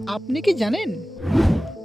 আপনি কি জানেন?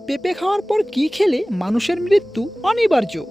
পেঁপে খাওয়ার পর কি খেলে মানুষের মৃত্যু অনিবার্য?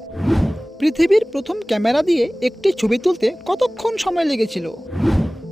পৃথিবীর প্রথম ক্যামেরা দিয়ে একটি ছবি তুলতে কতক্ষণ সময় লেগেছিল?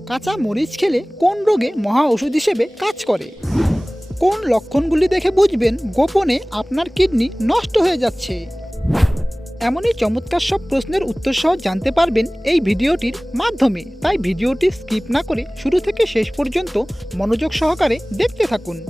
কাঁচা মরিচ খেলে কোন রোগে মহা ওষুধ হিসেবে কাজ করে? কোন লক্ষণগুলি দেখে বুঝবেন গোপনে আপনার কিডনি নষ্ট হয়ে যাচ্ছে? এমনই চমৎকার সব প্রশ্নের উত্তর সহ জানতে পারবেন এই ভিডিওটির মাধ্যমে। তাই ভিডিওটি স্কিপ না করে শুরু থেকে শেষ পর্যন্ত মনোযোগ সহকারে দেখতে থাকুন।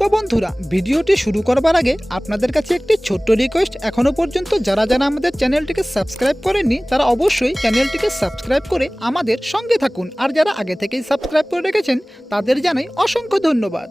তো বন্ধুরা, ভিডিওটি শুরু করবার আগে আপনাদের কাছে একটি ছোট্ট রিকোয়েস্ট এখনও পর্যন্ত যারা যারা আমাদের চ্যানেলটিকে সাবস্ক্রাইব করেননি, তারা অবশ্যই চ্যানেলটিকে সাবস্ক্রাইব করে আমাদের সঙ্গে থাকুন। আর যারা আগে থেকেই সাবস্ক্রাইব করে রেখেছেন, তাদের জানাই অসংখ্য ধন্যবাদ।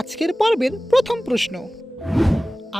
আজকের পর্বের প্রথম প্রশ্ন,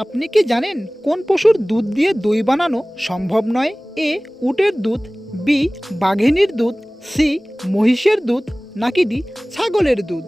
আপনি কি জানেন কোন পশুর দুধ দিয়ে দই বানানো সম্ভব নয়? এ, উটের দুধ, বি, বাঘিনীর দুধ, সি, মহিষের দুধ, নাকি ডি, ছাগলের দুধ?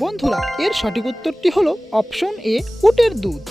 বন্ধুরা, এর সঠিক উত্তরটি হলো অপশন এ, উটের দুধ।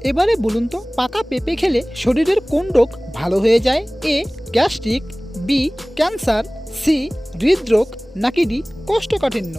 এবারে বলুন তো, পাকা পেঁপে খেলে শরীরের কোন রোগ ভালো হয়ে যায়? A, gastric, B, cancer, C, হৃদরোগ, নাকি ডি, কোষ্ঠকাঠিন্য?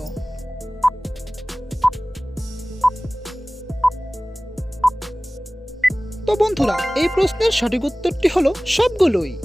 তো বন্ধুরা, এই প্রশ্নের সঠিক উত্তরটি হলো সবগুলোই।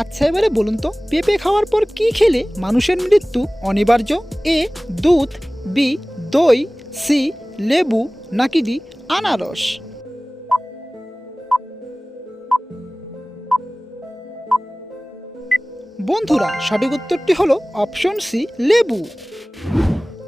আচ্ছা এবারে বলুন তো, পেঁপে খাওয়ার পর কি খেলে মানুষের মৃত্যু অনিবার্য? এ, দুধ, বি, দই, সি, লেবু, নাকি ডি, আনারস? বন্ধুরা, সঠিক উত্তরটি হলো অপশন সি, লেবু।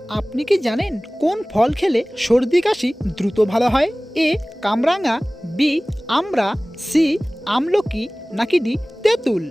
আপনি কি জানেন কোন ফল খেলে সর্দি কাশি দ্রুত ভালো হয়? এ, কামরাঙা, বি আমরা সি আমলকি নাকি ডি তেঁতুল?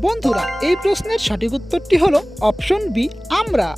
বন্ধুরা, এই প্রশ্নের সঠিক উত্তরটি হলো অপশন বি, আমরা।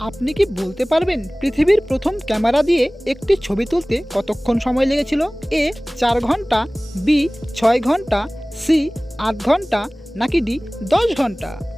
আপনি কি বলতে পারবেন পৃথিবীর প্রথম ক্যামেরা দিয়ে একটি ছবি তুলতে কতক্ষণ সময় লেগেছিল? এ, চার ঘণ্টা, বি, ছয় ঘণ্টা, সি, আট ঘণ্টা, নাকি ডি, দশ ঘণ্টা?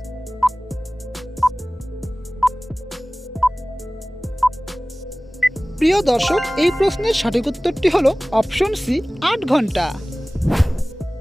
প্রিয় দর্শক, এই প্রশ্নের সঠিক উত্তরটি হলো অপশন সি, আট ঘণ্টা।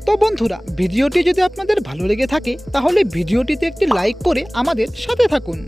তো বন্ধুরা, ভিডিওটি যদি আপনাদের ভালো লেগে থাকে, তাহলে ভিডিওটিতে একটি লাইক করে আমাদের সাথে থাকুন।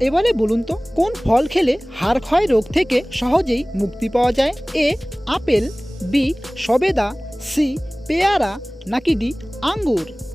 এবারে বলুন তো, কোন ফল খেলে হাড় ক্ষয় রোগ থেকে সহজেই মুক্তি পাওয়া যায়? এ, আপেল, বি, সবেদা, সি, পেয়ারা, নাকি ডি, আঙ্গুর?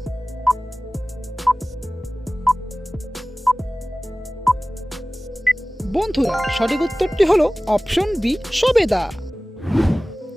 বন্ধুরা, সঠিক উত্তরটি হলো অপশন বি, সবেদা।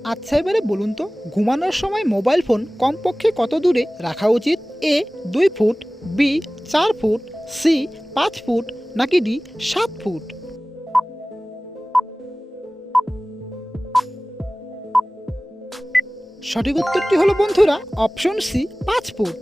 আচ্ছা এবারে বলুন তো, ঘুমানোর সময় মোবাইল ফোন কমপক্ষে কত দূরে রাখা উচিত? এ, দুই ফুট, বি, চার ফুট, সি, পাঁচ ফুট, নাকি ডি, সাত ফুট? সঠিক উত্তরটি হলো বন্ধুরা, অপশন সি, পাঁচ ফুট।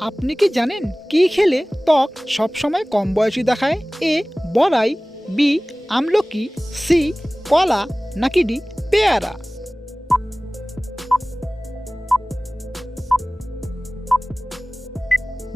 আপনি কি জানেন কি খেলে ত্বক সবসময় কম বয়সী দেখায়? এ বড়াই বি, আমলকি, সি, কলা, নাকি ডি, পেয়ারা।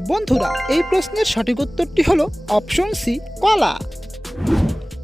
বন্ধুরা, এই প্রশ্নের সঠিক উত্তরটি হলো অপশন সি, কলা।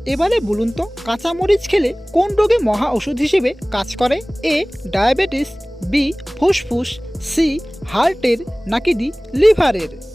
এবারে বলুন তো, কাঁচামরিচ খেলে কোন রোগে মহা ওষুধ হিসেবে কাজ করে? এ, ডায়াবেটিস, বি, ফুসফুস, সি, হার্টের, নাকি ডি, লিভারের।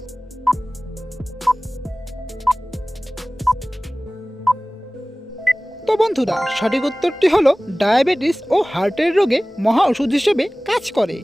তো বন্ধুরা, সঠিক উত্তরটি হলো ডায়াবেটিস ও হার্টের রোগে মহা ওষুধ হিসেবে কাজ করে।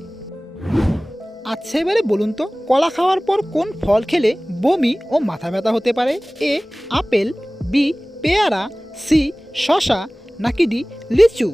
আচ্ছা এবারে বলুন তো, কলা খাওয়ার পর কোন ফল খেলে বমি ও মাথা ব্যথা হতে পারে? এ, আপেল, বি, পেয়ারা, সি শশা নাকি ডি, লিচু?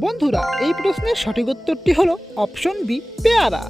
বন্ধুরা, এই প্রশ্নের সঠিক উত্তরটি হলো অপশন বি, পেয়ারা।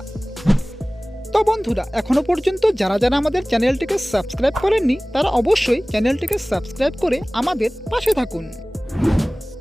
তো বন্ধুরা, এখনও পর্যন্ত যারা যারা আমাদের চ্যানেলটিকে সাবস্ক্রাইব করেননি, তারা অবশ্যই চ্যানেলটিকে সাবস্ক্রাইব করে আমাদের পাশে থাকুন।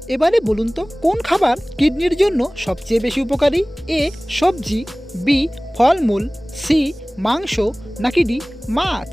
এবারে বলুন তো, কোন খাবার কিডনির জন্য সবচেয়ে বেশি উপকারী? এ, সবজি, বি, ফলমূল, সি, মাংস, নাকি ডি, মাছ?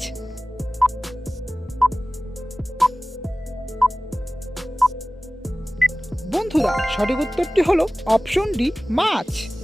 বন্ধুরা, সঠিক উত্তরটি হলো অপশন ডি, মাছ।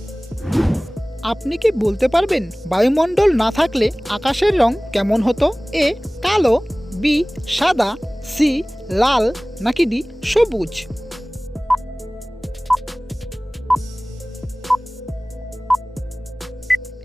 আপনি কি বলতে পারবেন বায়ুমণ্ডল না থাকলে আকাশের রং কেমন হতো? এ, কালো, বি, সাদা, সি, লাল, নাকি ডি, সবুজ?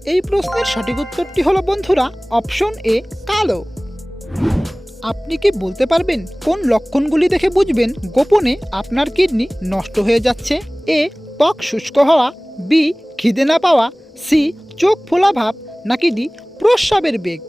এই প্রশ্নের সঠিক উত্তরটি হলো, বন্ধুরা, অপশন এ, কালো। আপনি কি বলতে পারবেন কোন লক্ষণগুলি দেখে বুঝবেন? গোপনে আপনার কিডনি নষ্ট হয়ে যাচ্ছে। এ, ত্বক শুষ্ক হওয়া। বি, খিদে না পাওয়া। সি চোখ ফোলা ভাব নাকি ডি প্রস্রাবের বেগ?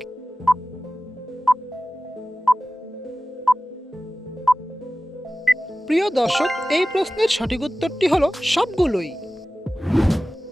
প্রিয় দর্শক, এই প্রশ্নের সঠিক উত্তরটি হলো সবগুলোই।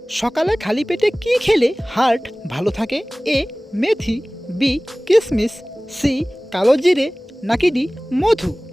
সকালে খালি পেটে কি খেলে হার্ট ভালো থাকে? এ মেথি, বি কিসমিস, সি কালো জিরে নাকি ডি মধু?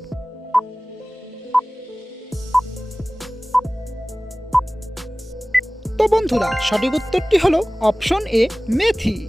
তো বন্ধুরা, সঠিক উত্তরটি হলো অপশন এ, মেথি।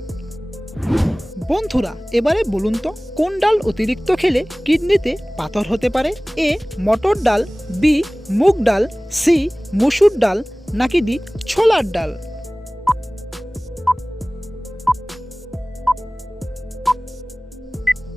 বন্ধুরা, এবারে বলুন তো, কোন ডাল অতিরিক্ত খেলে কিডনিতে পাথর হতে পারে? এ, মটর ডাল, বি, মুগ ডাল, সি, মুসুর ডাল, নাকি ডি, ছোলার ডাল?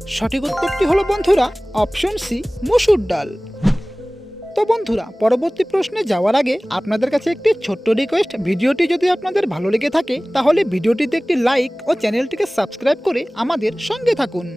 সঠিক উত্তরটি হলো বন্ধুরা, অপশন সি, মুসুর ডাল। তো বন্ধুরা, পরবর্তী প্রশ্নে যাওয়ার আগে আপনাদের কাছে একটি ছোট্ট রিকোয়েস্ট ভিডিওটি যদি আপনাদের ভালো লেগে থাকে, তাহলে ভিডিওটিতে একটি লাইক ও চ্যানেলটিকে সাবস্ক্রাইব করে আমাদের সঙ্গে থাকুন।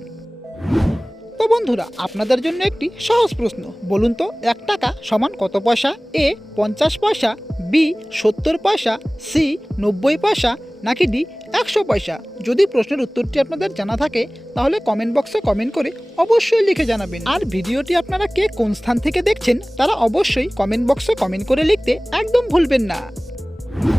তো বন্ধুরা, আপনাদের জন্য একটি সহজ প্রশ্ন। বলুন তো, এক টাকা সমান কত পয়সা? এ, পঞ্চাশ পয়সা, বি, সত্তর পয়সা, সি, নব্বই পয়সা নাকি ডি একশো পয়সা? যদি প্রশ্নের উত্তরটি আপনাদের জানা থাকে, তাহলে কমেন্ট বক্সে কমেন্ট করে অবশ্যই লিখে জানাবেন। আর ভিডিওটি আপনারা কে কোন স্থান থেকে দেখছেন, তারা অবশ্যই কমেন্ট বক্সে কমেন্ট করে লিখতে একদম ভুলবেন না।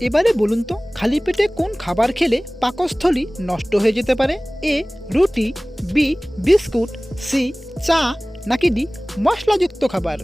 এবারে বলুন তো, খালি পেটে কোন খাবার খেলে পাকস্থলী নষ্ট হয়ে যেতে পারে? এ, রুটি, বি, বিস্কুট, সি, চা, নাকি ডি, মশলাযুক্ত খাবার?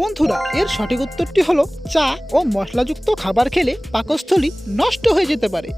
বন্ধুরা, এর সঠিক উত্তরটি হলো চা ও মশলাযুক্ত খাবার খেলে পাকস্থলী নষ্ট হয়ে যেতে পারে।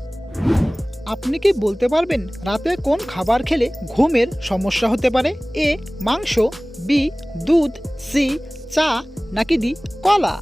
আপনি কি বলতে পারবেন রাতে কোন খাবার খেলে ঘুমের সমস্যা হতে পারে? এ, মাংস, বি, দুধ, সি, চা, নাকি ডি, কলা?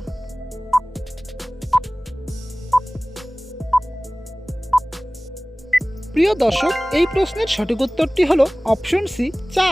প্রিয় দর্শক, এই প্রশ্নের সঠিক উত্তরটি হলো অপশন সি, চা।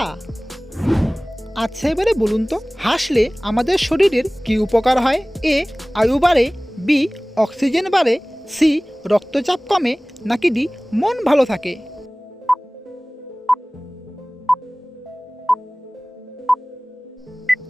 আচ্ছা এবারে বলুন তো, হাসলে আমাদের শরীরের কি উপকার হয়? এ, আয়ু বাড়ে, বি, অক্সিজেন বাড়ে, সি, রক্তচাপ কমে, নাকি ডি, মন ভালো থাকে?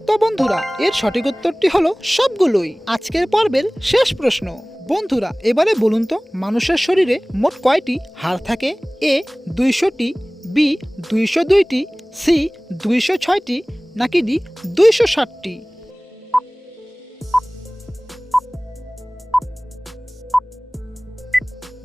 তো বন্ধুরা, এর সঠিক উত্তরটি হলো সবগুলোই। আজকের পর্বের শেষ প্রশ্ন। বন্ধুরা, এবারে বলুন তো, মানুষের শরীরে মোট কয়টি হাড় থাকে? এ, দুইশোটি, বি, দুইশো দুইটি, সি, দুইশো ছয়টি নাকি ডি দুইশো ষাটটি?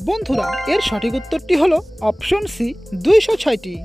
বন্ধুরা, এর সঠিক উত্তরটি হলো অপশন সি, দুইশো ছয়টি।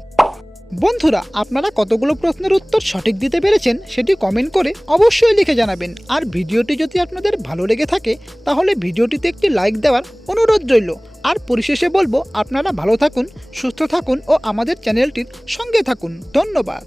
বন্ধুরা, আপনারা কতগুলো প্রশ্নের উত্তর সঠিক দিতে পেরেছেন সেটি কমেন্ট করে অবশ্যই লিখে জানাবেন। আর ভিডিওটি যদি আপনাদের ভালো লেগে থাকে, তাহলে ভিডিওটিতে একটি লাইক দেওয়ার অনুরোধ রইল। আর পরিশেষে বলব, আপনারা ভালো থাকুন, সুস্থ থাকুন ও আমাদের চ্যানেলটির সঙ্গে থাকুন। ধন্যবাদ।